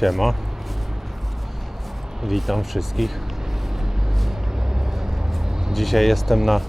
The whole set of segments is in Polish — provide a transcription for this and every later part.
Siema. Witam wszystkich. Dzisiaj jestem na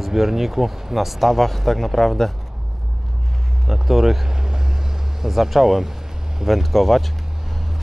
zbiorniku, na stawach tak naprawdę, na których zacząłem wędkować,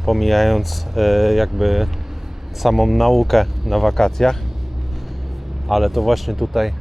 pomijając e, jakby samą naukę na wakacjach, ale to właśnie tutaj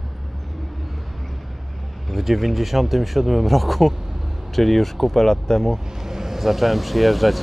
w 97 roku, czyli już kupę lat temu, zacząłem przyjeżdżać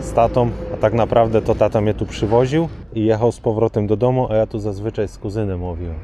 z tatą, a tak naprawdę to tata mnie tu przywoził i jechał z powrotem do domu, a ja tu zazwyczaj z kuzynem łowiłem.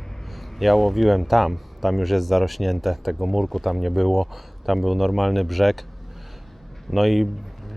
Ja łowiłem tam, tam już jest zarośnięte, tego murku tam nie było, tam był normalny brzeg. No i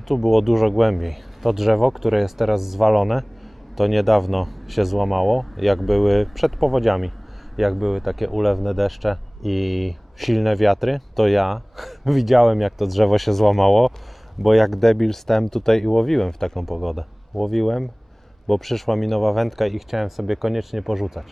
tu było dużo głębiej. To drzewo, które jest teraz zwalone, to niedawno się złamało, jak były przed powodziami, jak były takie ulewne deszcze i silne wiatry, to ja widziałem jak to drzewo się złamało, bo jak debil stałem tutaj i łowiłem w taką pogodę. Łowiłem, bo przyszła mi nowa wędka i chciałem sobie koniecznie porzucać.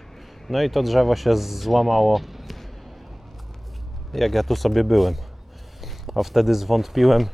No i to drzewo się złamało, jak ja tu sobie byłem. A wtedy zwątpiłem,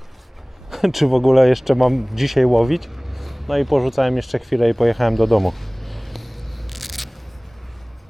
czy w ogóle jeszcze mam dzisiaj łowić. No i porzucałem jeszcze chwilę i pojechałem do domu.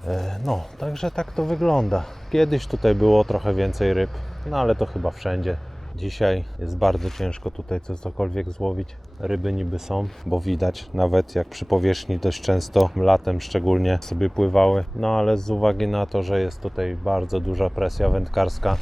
E, No, także tak to wygląda. Kiedyś tutaj było trochę więcej ryb, no ale to chyba wszędzie. Dzisiaj jest bardzo ciężko tutaj cokolwiek złowić. Ryby niby są, bo widać nawet jak przy powierzchni dość często latem szczególnie sobie pływały. No ale z uwagi na to, że jest tutaj bardzo duża presja wędkarska,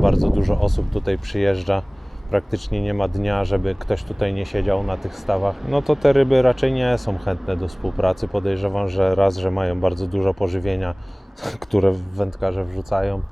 bardzo dużo osób tutaj przyjeżdża, praktycznie nie ma dnia, żeby ktoś tutaj nie siedział na tych stawach, no to te ryby raczej nie są chętne do współpracy. Podejrzewam, że raz, że mają bardzo dużo pożywienia, które wędkarze wrzucają,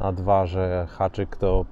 a dwa, że haczyk to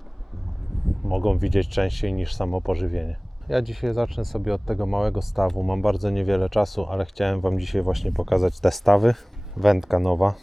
mogą widzieć częściej niż samo pożywienie. Ja dzisiaj zacznę sobie od tego małego stawu. Mam bardzo niewiele czasu, ale chciałem Wam dzisiaj właśnie pokazać te stawy. Wędka nowa,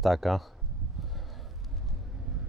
taka,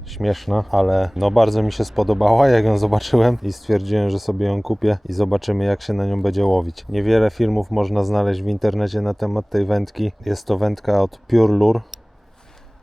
śmieszna, ale no bardzo mi się spodobała, jak ją zobaczyłem i stwierdziłem, że sobie ją kupię i zobaczymy jak się na nią będzie łowić. Niewiele filmów można znaleźć w internecie na temat tej wędki. Jest to wędka od Pure Lure.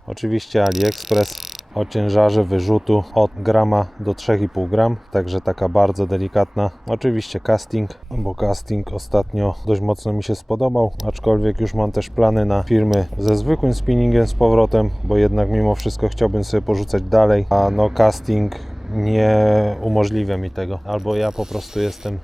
Oczywiście AliExpress o ciężarze wyrzutu od grama do 3,5 gram, także taka bardzo delikatna. Oczywiście casting, bo casting ostatnio dość mocno mi się spodobał, aczkolwiek już mam też plany na firmy ze zwykłym spinningiem z powrotem, bo jednak mimo wszystko chciałbym sobie porzucać dalej, a no casting nie umożliwia mi tego, albo ja po prostu jestem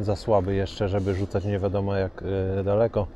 za słaby jeszcze, żeby rzucać nie wiadomo jak yy, daleko.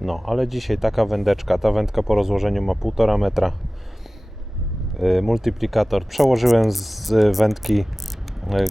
No, ale dzisiaj taka wędeczka, ta wędka po rozłożeniu ma 1,5 metra, y, multiplikator. Przełożyłem z wędki, y,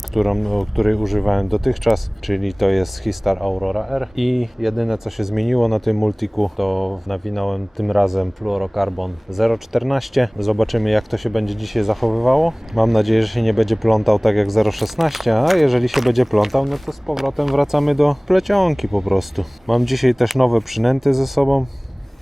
którą, której używałem dotychczas, czyli to jest Histar Aurora R. I jedyne co się zmieniło na tym multiku to nawinąłem tym razem fluorokarbon 0,14 zobaczymy jak to się będzie dzisiaj zachowywało. Mam nadzieję, że się nie będzie plątał tak jak 0,16 a jeżeli się będzie plątał no to z powrotem wracamy do plecionki po prostu. Mam dzisiaj też nowe przynęty ze sobą.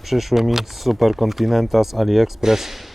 Przyszły mi z Superkontinenta z AliExpress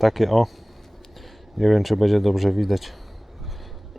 takie o nie wiem czy będzie dobrze widać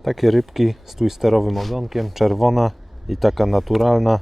takie rybki z twisterowym ogonkiem czerwona i taka naturalna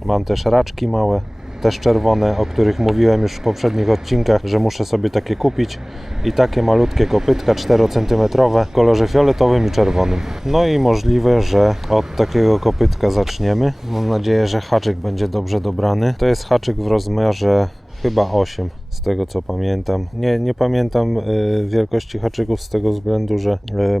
mam też raczki małe też czerwone, o których mówiłem już w poprzednich odcinkach, że muszę sobie takie kupić i takie malutkie kopytka 4 cm w kolorze fioletowym i czerwonym. No i możliwe, że od takiego kopytka zaczniemy. Mam nadzieję, że haczyk będzie dobrze dobrany. To jest haczyk w rozmiarze chyba 8 z tego co pamiętam. Nie, nie pamiętam y, wielkości haczyków z tego względu, że y,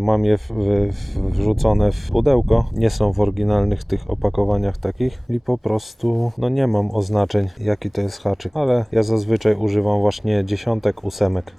mam je w, w, wrzucone w pudełko. Nie są w oryginalnych tych opakowaniach takich i po prostu no nie mam oznaczeń jaki to jest haczyk, ale ja zazwyczaj używam właśnie dziesiątek, ósemek.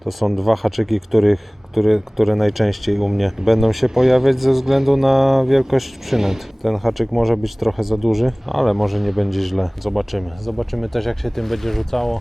To są dwa haczyki, których, które, które najczęściej u mnie będą się pojawiać ze względu na wielkość przynęt. Ten haczyk może być trochę za duży, ale może nie będzie źle. Zobaczymy. Zobaczymy też jak się tym będzie rzucało.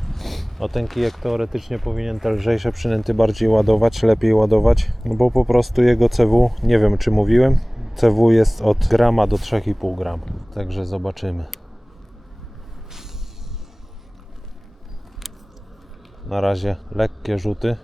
O ten kijek teoretycznie powinien te lżejsze przynęty bardziej ładować, lepiej ładować, no bo po prostu jego CW, nie wiem czy mówiłem, CW jest od grama do 3,5 gram. Także zobaczymy. Na razie lekkie rzuty,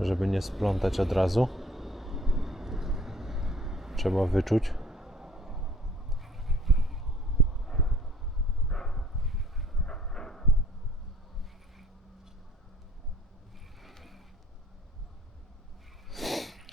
żeby nie splątać od razu. Trzeba wyczuć.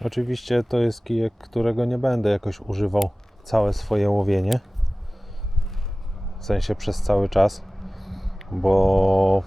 Oczywiście to jest kijek, którego nie będę jakoś używał całe swoje łowienie. W sensie przez cały czas, bo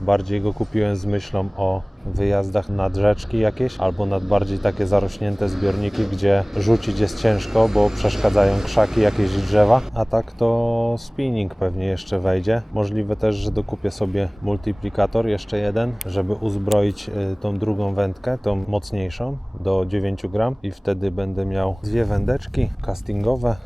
bardziej go kupiłem z myślą o wyjazdach nad rzeczki jakieś, albo nad bardziej takie zarośnięte zbiorniki, gdzie rzucić jest ciężko, bo przeszkadzają krzaki, jakieś drzewa. A tak to spinning pewnie jeszcze wejdzie. Możliwe też, że dokupię sobie multiplikator, jeszcze jeden, żeby uzbroić y, tą drugą wędkę, tą mocniejszą, do 9 gram i wtedy będę miał dwie wędeczki castingowe.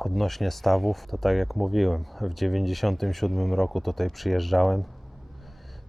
Odnośnie stawów, to tak jak mówiłem, w 97 roku tutaj przyjeżdżałem,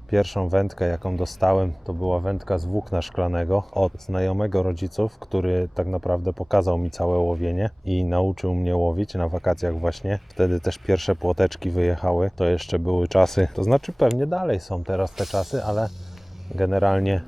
Pierwszą wędkę, jaką dostałem, to była wędka z włókna szklanego od znajomego rodziców, który tak naprawdę pokazał mi całe łowienie i nauczył mnie łowić na wakacjach właśnie. Wtedy też pierwsze płoteczki wyjechały. To jeszcze były czasy, to znaczy pewnie dalej są teraz te czasy, ale generalnie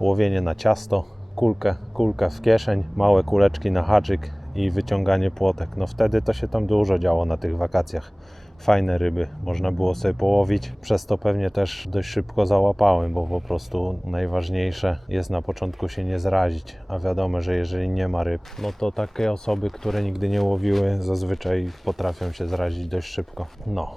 łowienie na ciasto, kulkę, kulkę w kieszeń, małe kuleczki na haczyk i wyciąganie płotek. No wtedy to się tam dużo działo na tych wakacjach fajne ryby można było sobie połowić. Przez to pewnie też dość szybko załapałem, bo po prostu najważniejsze jest na początku się nie zrazić. A wiadomo, że jeżeli nie ma ryb, no to takie osoby, które nigdy nie łowiły, zazwyczaj potrafią się zrazić dość szybko. No.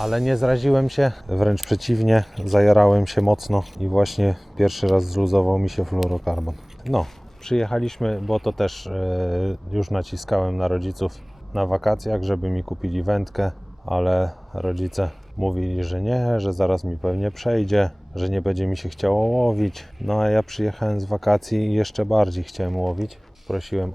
Ale nie zraziłem się, wręcz przeciwnie, zajarałem się mocno i właśnie pierwszy raz zluzował mi się fluorokarbon. No, przyjechaliśmy, bo to też e, już naciskałem na rodziców na wakacjach, żeby mi kupili wędkę, ale rodzice mówili, że nie, że zaraz mi pewnie przejdzie, że nie będzie mi się chciało łowić. No a ja przyjechałem z wakacji i jeszcze bardziej chciałem łowić. Prosiłem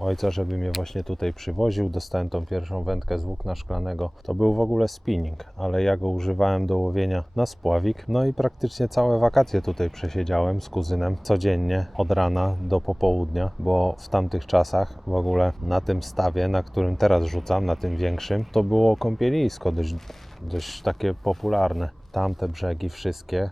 ojca, żeby mnie właśnie tutaj przywoził. Dostałem tą pierwszą wędkę z włókna szklanego. To był w ogóle spinning, ale ja go używałem do łowienia na spławik. No i praktycznie całe wakacje tutaj przesiedziałem z kuzynem codziennie od rana do popołudnia, bo w tamtych czasach w ogóle na tym stawie, na którym teraz rzucam, na tym większym, to było kąpielisko dość, dość takie popularne. Tamte brzegi wszystkie,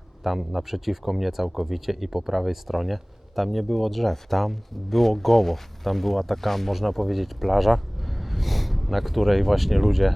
tam naprzeciwko mnie całkowicie i po prawej stronie tam nie było drzew, tam było goło. Tam była taka, można powiedzieć, plaża, na której właśnie ludzie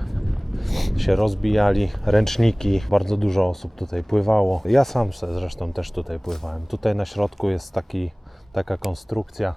się rozbijali, ręczniki, bardzo dużo osób tutaj pływało. Ja sam zresztą też tutaj pływałem. Tutaj na środku jest taki, taka konstrukcja,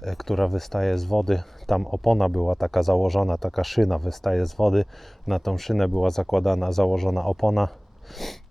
e, która wystaje z wody. Tam opona była taka założona, taka szyna wystaje z wody. Na tą szynę była zakładana, założona opona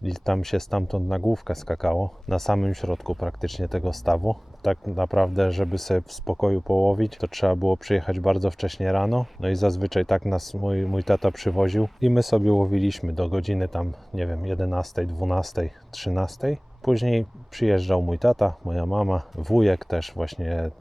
i tam się stamtąd na główkę skakało, na samym środku praktycznie tego stawu. Tak naprawdę, żeby sobie w spokoju połowić, to trzeba było przyjechać bardzo wcześnie rano. No i zazwyczaj tak nas mój, mój tata przywoził i my sobie łowiliśmy do godziny tam, nie wiem, 11, 12, 13. Później przyjeżdżał mój tata, moja mama, wujek też, właśnie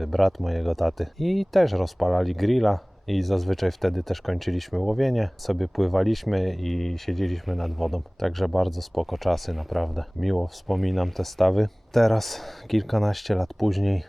yy, brat mojego taty i też rozpalali grilla, i zazwyczaj wtedy też kończyliśmy łowienie, sobie pływaliśmy i siedzieliśmy nad wodą. Także bardzo spoko czasy, naprawdę. Miło wspominam te stawy. Teraz, kilkanaście lat później,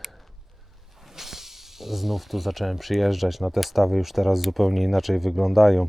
znów tu zacząłem przyjeżdżać. No te stawy już teraz zupełnie inaczej wyglądają,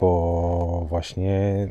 bo właśnie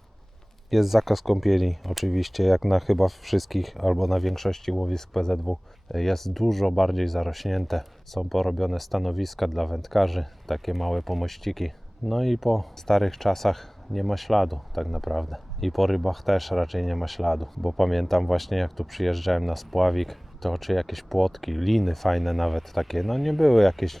jest zakaz kąpieli, oczywiście, jak na chyba wszystkich albo na większości łowisk PZW. Jest dużo bardziej zarośnięte. Są porobione stanowiska dla wędkarzy, takie małe pomościki. No i po starych czasach nie ma śladu, tak naprawdę. I po rybach też raczej nie ma śladu, bo pamiętam właśnie jak tu przyjeżdżałem na spławik, to czy jakieś płotki, liny fajne nawet takie, no nie były jakieś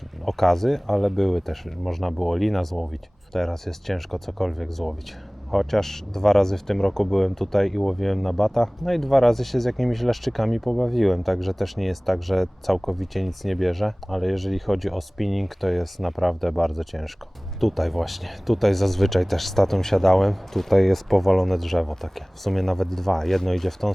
okazy, ale były też, można było lina złowić. Teraz jest ciężko cokolwiek złowić. Chociaż dwa razy w tym roku byłem tutaj i łowiłem na bata, no i dwa razy się z jakimiś leszczykami pobawiłem, także też nie jest tak, że całkowicie nic nie bierze, ale jeżeli chodzi o spinning, to jest naprawdę bardzo ciężko. Tutaj właśnie, tutaj zazwyczaj też z tatą siadałem, tutaj jest powalone drzewo takie, w sumie nawet dwa, jedno idzie w tą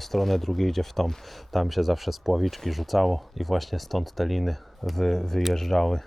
stronę, drugie idzie w tą, tam się zawsze spławiczki rzucało i właśnie stąd te liny wy, wyjeżdżały.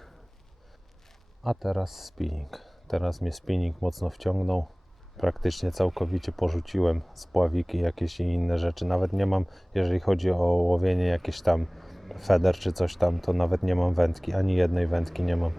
A teraz spinning. Teraz mnie spinning mocno wciągnął. Praktycznie całkowicie porzuciłem spławiki, jakieś inne rzeczy. Nawet nie mam, jeżeli chodzi o łowienie jakieś tam feder czy coś tam, to nawet nie mam wędki, ani jednej wędki nie mam.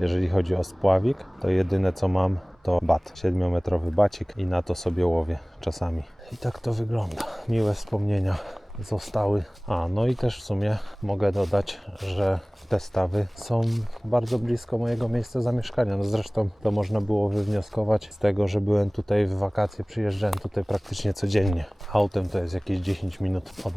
Jeżeli chodzi o spławik, to jedyne co mam to bat, 7-metrowy bacik i na to sobie łowię czasami. I tak to wygląda. Miłe wspomnienia zostały. A, no i też w sumie mogę dodać, że te stawy są bardzo blisko mojego miejsca zamieszkania. No zresztą to można było wywnioskować z tego, że byłem tutaj w wakacje, przyjeżdżałem tutaj praktycznie codziennie. Autem to jest jakieś 10 minut od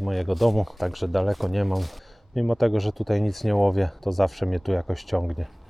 mojego domu, także daleko nie mam. Mimo tego, że tutaj nic nie łowię, to zawsze mnie tu jakoś ciągnie.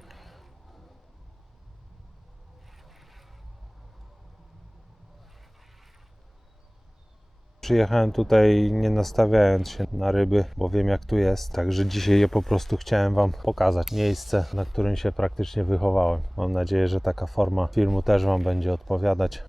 Przyjechałem tutaj nie nastawiając się na ryby, bo wiem jak tu jest. Także dzisiaj je po prostu chciałem Wam pokazać. Miejsce, na którym się praktycznie wychowałem. Mam nadzieję, że taka forma filmu też Wam będzie odpowiadać.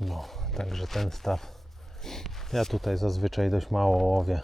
No, także ten staw. Ja tutaj zazwyczaj dość mało łowię,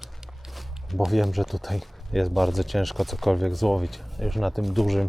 bo wiem, że tutaj jest bardzo ciężko cokolwiek złowić. Już na tym dużym,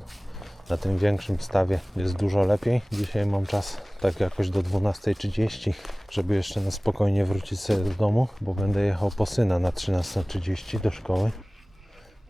na tym większym stawie jest dużo lepiej. Dzisiaj mam czas tak jakoś do 12.30, żeby jeszcze na spokojnie wrócić sobie do domu, bo będę jechał po syna na 13.30 do szkoły.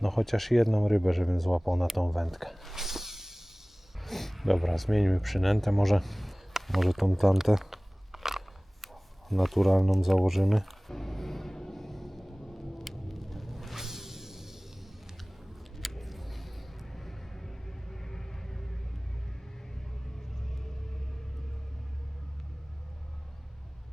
No chociaż jedną rybę, żebym złapał na tą wędkę. Dobra, zmieńmy przynętę może. Może tą tantę naturalną założymy.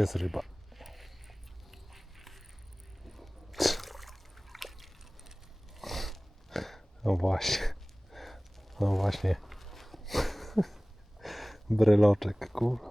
Jest ryba. No właśnie. No właśnie. Bryloczek, kurwa.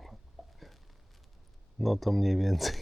No to mniej więcej.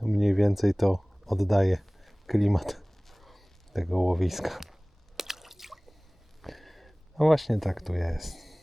Mniej więcej to oddaje klimat tego łowiska. No właśnie tak tu jest.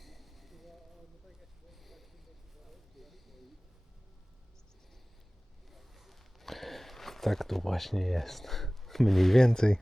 Tak tu właśnie jest. Mniej więcej.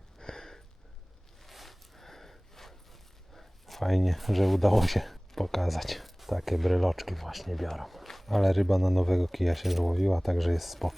Fajnie, że udało się pokazać. Takie bryloczki właśnie biorą. Ale ryba na nowego kija się złowiła, także jest spoko.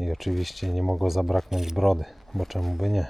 I oczywiście nie mogło zabraknąć brody, bo czemu by nie?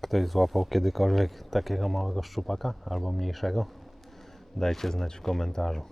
Ktoś złapał kiedykolwiek takiego małego szczupaka albo mniejszego? Dajcie znać w komentarzu.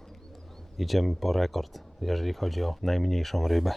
Idziemy po rekord, jeżeli chodzi o najmniejszą rybę.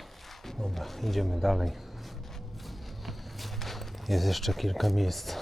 Dobra, idziemy dalej. Jest jeszcze kilka miejsc,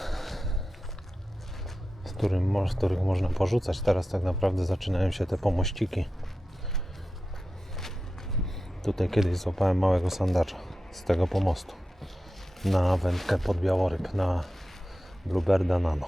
z, którym, z których można porzucać. Teraz tak naprawdę zaczynają się te pomościki. Tutaj kiedyś złapałem małego sandacza z tego pomostu na wędkę pod białoryb, na Bluebirda Nano.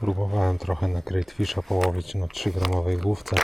Próbowałem trochę na Greatfisha połowić na 3 gramowej główce.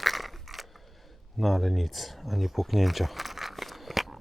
No ale nic, ani puknięcia.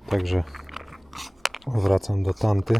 Także wracam do tanty,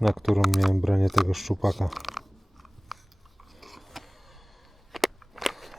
na którą miałem branie tego szczupaka.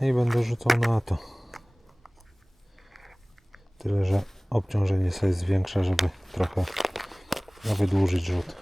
I będę rzucał na to. Tyle, że obciążenie sobie zwiększę, żeby trochę wydłużyć rzut.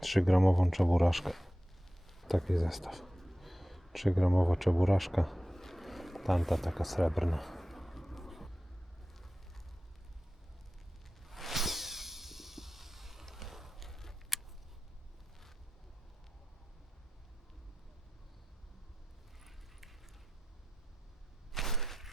3 gramową czeburaszkę. Taki zestaw. 3 gramowa czeburaszka. Tanta taka srebrna.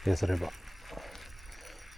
Jest ryba.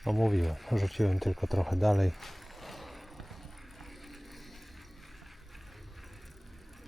No mówiłem, rzuciłem tylko trochę dalej.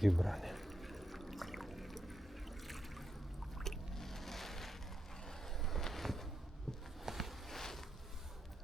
I branie.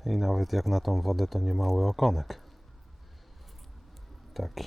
I nawet jak na tą wodę to nie mały okonek. Taki.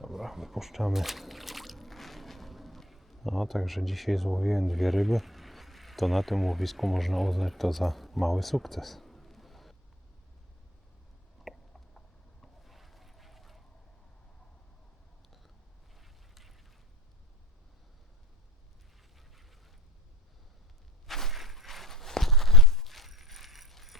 Dobra, wypuszczamy. Także dzisiaj złowiłem dwie ryby. To na tym łowisku można uznać to za mały sukces.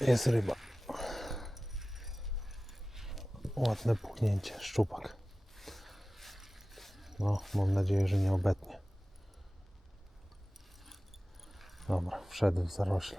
Jest ryba. Ładne puchnięcie, szczupak. No, mam nadzieję, że nie obetnie. Dobra, wszedł w zarośle.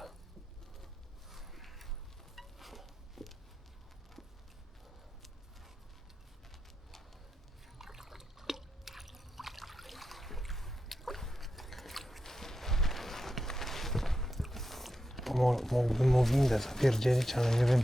Mógłbym mu windę zapierdzielić, ale nie wiem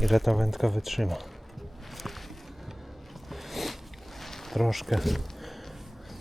ile ta wędka wytrzyma. Troszkę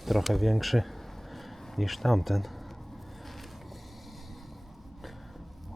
trochę większy niż tamten.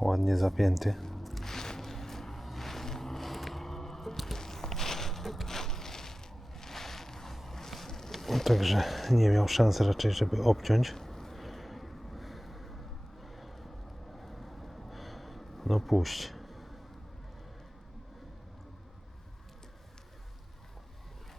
Ładnie zapięty. Także nie miał szans raczej, żeby obciąć. No puść.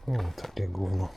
No takie gówno.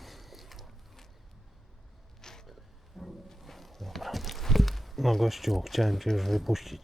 No gościu, chciałem cię już wypuścić.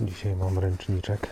Dzisiaj mam ręczniczek.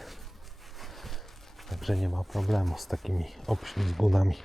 Także nie ma problemu z takimi obślizgunami.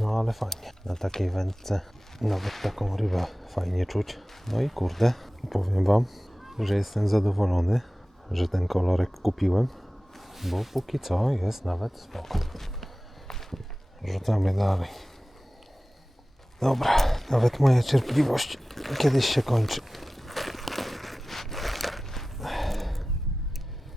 No ale fajnie. Na takiej wędce nawet taką rybę fajnie czuć. No i kurde, powiem Wam, że jestem zadowolony, że ten kolorek kupiłem, bo póki co jest nawet spoko. Rzucamy dalej. Dobra, nawet moja cierpliwość kiedyś się kończy.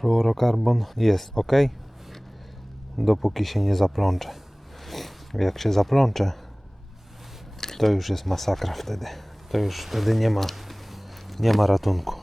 Fluorokarbon jest ok, dopóki się nie zaplącze. Jak się zaplącze, to już jest masakra wtedy. To już wtedy nie ma, nie ma ratunku.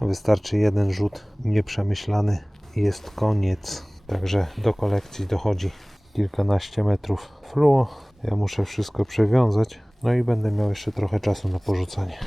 Wystarczy jeden rzut nieprzemyślany jest koniec. Także do kolekcji dochodzi kilkanaście metrów fluo. Ja muszę wszystko przewiązać. No i będę miał jeszcze trochę czasu na porzucanie.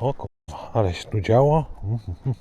O ale się tu działo. Mhm.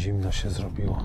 Zimno się zrobiło.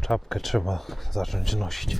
Czapkę trzeba zacząć nosić.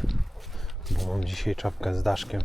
Bo mam dzisiaj czapkę z daszkiem.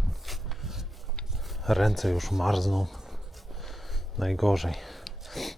Ręce już marzną. Najgorzej.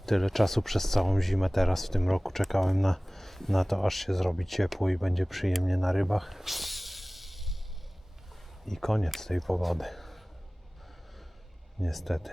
Tyle czasu przez całą zimę teraz w tym roku czekałem na, na to, aż się zrobi ciepło i będzie przyjemnie na rybach. I koniec tej pogody. Niestety.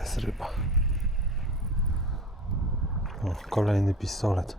Jest ryba. O, kolejny pistolet.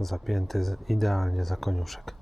Zapięty idealnie za koniuszek.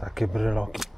Takie bryloki.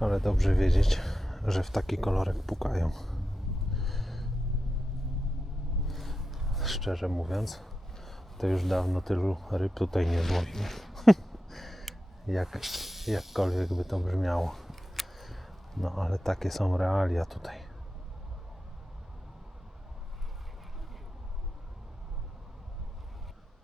Ale dobrze wiedzieć, że w taki kolorek pukają. Szczerze mówiąc, to już dawno tylu ryb tutaj nie złowiłem. Jak, jakkolwiek by to brzmiało. No ale takie są realia tutaj.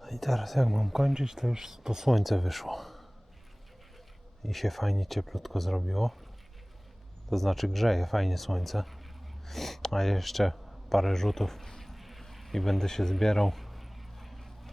No i teraz jak mam kończyć, to już to słońce wyszło. I się fajnie cieplutko zrobiło. To znaczy grzeje fajnie słońce. A jeszcze parę rzutów i będę się zbierał.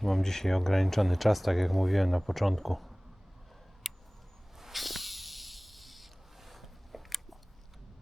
Mam dzisiaj ograniczony czas, tak jak mówiłem na początku.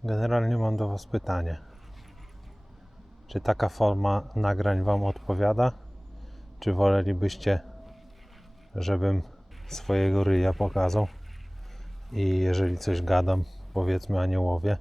Generalnie mam do Was pytanie. Czy taka forma nagrań Wam odpowiada? Czy wolelibyście, żebym swojego ryja pokazał? I jeżeli coś gadam, powiedzmy aniołowie,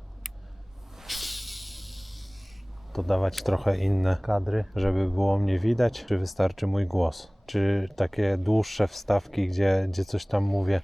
dodawać trochę inne kadry, żeby było mnie widać, czy wystarczy mój głos. Czy takie dłuższe wstawki, gdzie, gdzie coś tam mówię,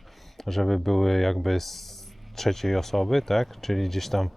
żeby były jakby z trzeciej osoby, tak? Czyli gdzieś tam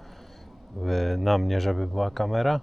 y, na mnie, żeby była kamera.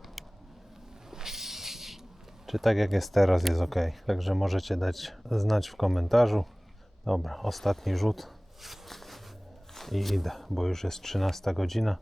Czy tak jak jest teraz jest ok. Także możecie dać znać w komentarzu. Dobra, ostatni rzut i idę, bo już jest 13 godzina.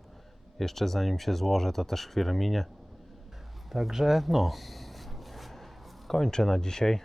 Jeszcze zanim się złożę, to też chwilę minie. Także no, kończę na dzisiaj.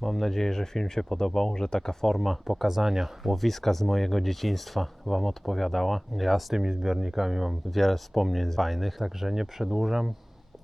Mam nadzieję, że film się podobał, że taka forma pokazania łowiska z mojego dzieciństwa Wam odpowiadała. Ja z tymi zbiornikami mam wiele wspomnień fajnych, także nie przedłużam.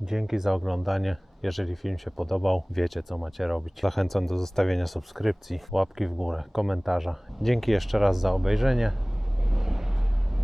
Dzięki za oglądanie. Jeżeli film się podobał, wiecie co macie robić. Zachęcam do zostawienia subskrypcji, łapki w górę, komentarza. Dzięki jeszcze raz za obejrzenie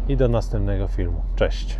i do następnego filmu. Cześć!